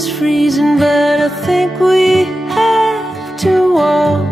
is freezing, but I think we have to walk.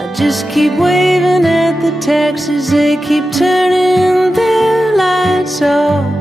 I just keep waving at the taxis, they keep turning their lights off.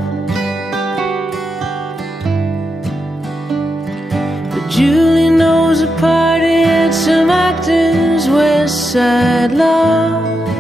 But Julie knows a party at some actors' West Side Loft.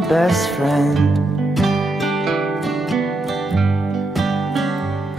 Best friend.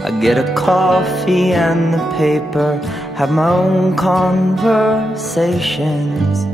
I get a coffee and the paper, have my own conversations.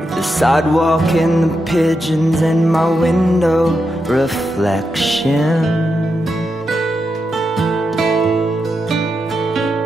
With the sidewalk and the pigeons in my window reflection.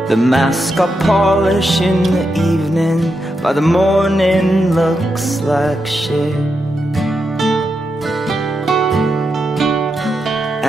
The mask I polish in the evening by the morning looks like shit.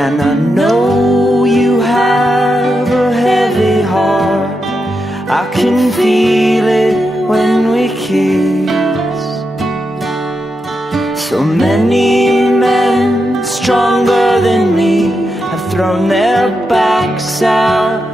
And I know you have a heavy heart. I can feel it when we kiss. So many men stronger than me have thrown their backs out,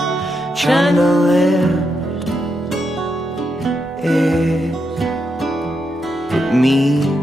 trying to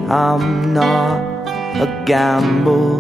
I'm not a gamble.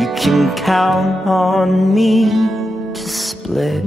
You can count on me to split.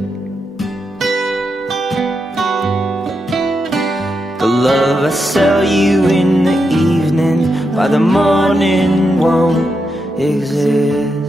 The love I sell you in the evening by the morning won't exist.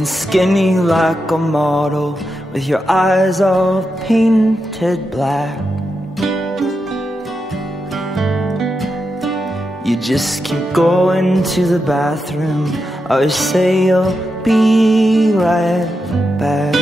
Skinny like a model with your eyes all painted black. You just keep going to the bathroom. I say you'll be right back.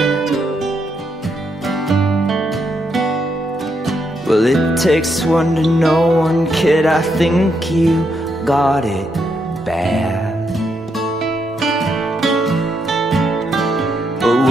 Well, it takes one to know one, kid. I think you got it bad.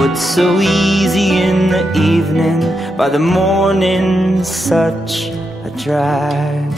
What's so easy in the evening, by the morning, such a drag.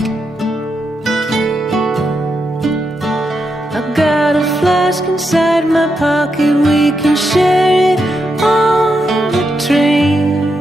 I've got a flask inside my pocket, we can share it on the train.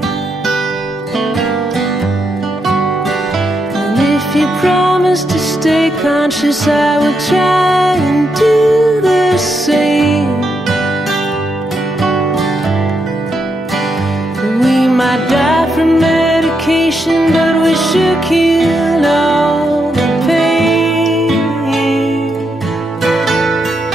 And if you promise to stay conscious, I will try and do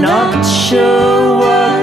Not sure what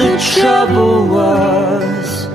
the trouble was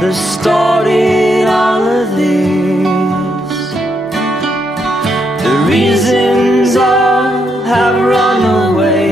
that started all of this. The reasons all have run away,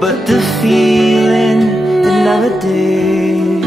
but the feeling never did.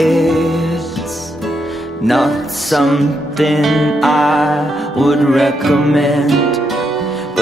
It's not something I would recommend,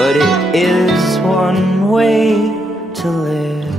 but it is one way to live.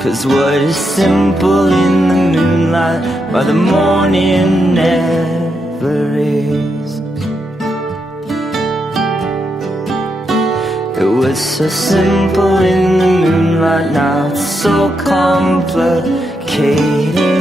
Cause what is simple in the moonlight by the morning never is. It was so simple in the moonlight, now it's so complicated.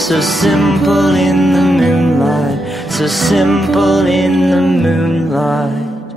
So simple in the moonlight, so simple in the moonlight.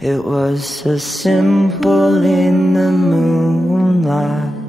It was so simple in the moonlight.